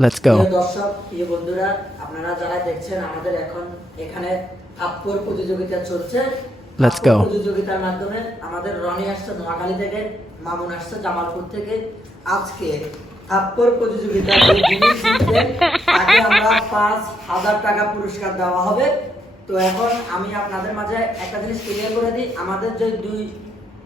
Go. প্রিয় দর্শক প্রিয় বন্ধুরা আপনারা যারা দেখছেন আমাদের এখন এখানে থাপ্পর প্রতিযোগিতা চলছে থাপ্পড় go. প্রতিযোগিতার মাধ্যমে আমাদের রনি আসছে নোয়াখালী থেকে মামুন আসছে জামালপুর থেকে আজকে থাপ্পর প্রতিযোগিতা যে যিনি জিতবেন তাকে আমরা পাঁচ হাজার টাকা পুরস্কার দেওয়া হবে তো এখন আমি আপনাদের মাঝে একটা জিনিস ক্লিয়ার করে দিই আমাদের যে দুই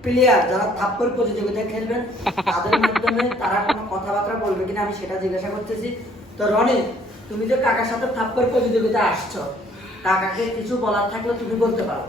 প্লেয়ার যারা থাপ্পর প্রতিযোগিতায় খেলবেন তাদের মাধ্যমে তারা কোনো কথাবার্তা বলবে কিনা আমি সেটা জিজ্ঞাসা করতেছি। তো রনি তুমি যে কাকার সাথে থাপ্পর প্রতিযোগিতায় আসছো। কাকাকে কিছু বলার থাকলে তুমি বলতে পারো।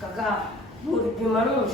কাকা মুরগি মানুষ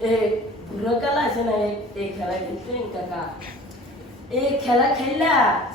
এ বুড়ো খেলা আছে না এই- খেলা খেলতেন কাকা? এই খেলা খেললা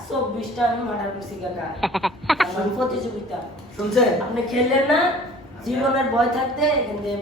চব্বিশটা আমি মার্ডার করছি কাকা। প্রতিযোগিতা। শুনছেন? আপনি খেললেন না জীবনের ভয় থাকতে এখান থেকে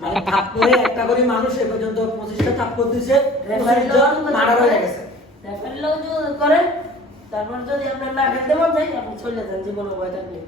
মানে একটা করে মানুষ এ পর্যন্ত পঁচিশটা দিছে পঁচিশ জন মার্ডার হয়ে গেছে। রেফারি লোক যদি করেন তারপর যদি আপনার না খেলতে মন চাই আপনি চলে যান ভয় থাকলে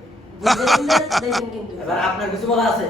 দেখেন কিন্তু। এবার আপনার কিছু বলা আছে?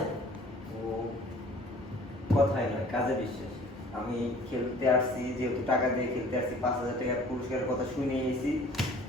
কথাই নয় কাজে বিশ্বাস। আমি খেলতে আসছি যেহেতু টাকা দিয়ে খেলতে আসছি পাঁচ হাজার টাকার পুরস্কারের কথা শুনে এসেছি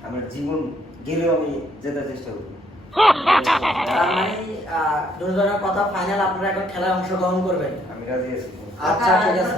আমার জীবন গেলেও আমি জেতার চেষ্টা করব। দুজনের কথা ফাইনাল আপনারা এখন খেলায় অংশগ্রহণ করবেন। আমি রাজি আছি। আচ্ছা ঠিক আছে।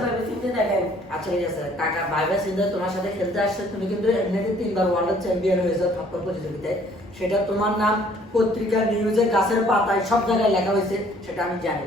আচ্ছা ঠিক আছে। কাকা ভাইবা সিন্ধু তোমার সাথে খেলতে আসছে তুমি কিন্তু এমনিতে তিনবার ওয়ার্ল্ড চ্যাম্পিয়ন হয়েছে থাপ্পর প্রতিযোগিতায়। সেটা তোমার নাম পত্রিকা নিউজে গাছের পাতায় সব জায়গায় লেখা হয়েছে সেটা আমি জানি।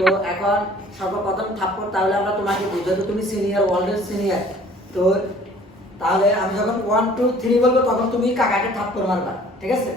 তো এখন সর্বপ্রথম থাপ্পর তাহলে আমরা তোমাকে যেহেতু তুমি সিনিয়র ওয়ার্ল্ডের সিনিয়র তো তাহলে আমি যখন ওয়ান টু থ্রি বলব তখন তুমি কাকাকে থাপ্পর মারবা ঠিক আছে?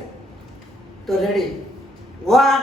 তো রেডি ওয়ান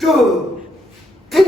টু থ্রি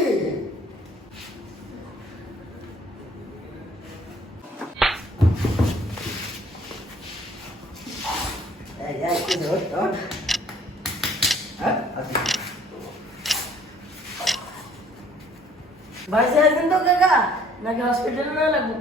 আছেন তো কাকা? নাকি হসপিটালে না লাগবো?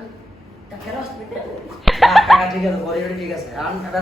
কাকার হসপিটাল কাকা ঠিক আছে ঠিক আছে।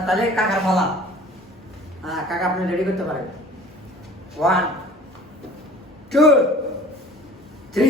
তাহলে কাকার হ্যাঁ কাকা আপনি রেডি করতে পারেন one two three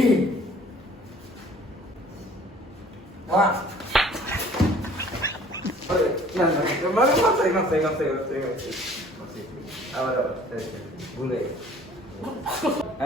one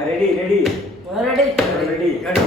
ready ready ready ready ready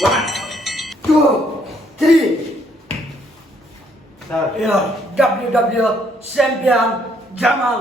one two three sir W champion Jamal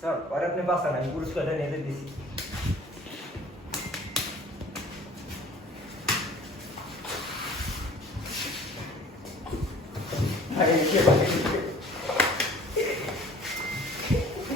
sir পরে আপনি বাঁচান আমি পুরস্কারটা নিয়ে দিচ্ছি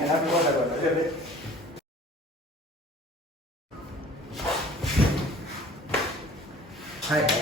আমি কথা কথা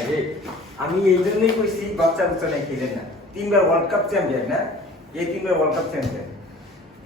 রে আমি এই জন্যই কইছি বাচ্চা বাচ্চা নাই খেলেন না। তিনবার ওয়ার্ল্ড কাপ চ্যাম্পিয়ন না? এই তিনবার ওয়ার্ল্ড কাপ চ্যাম্পিয়ন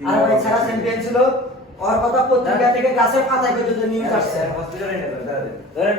আর ভাই ছাড়া চ্যাম্পিয়ন ছিল ওর কথা পত্রিকা থেকে গাছের পাতায় পর্যন্ত নিউজ আসছে। হসপিটালে নিয়ে যান দাঁড়ান ধরেন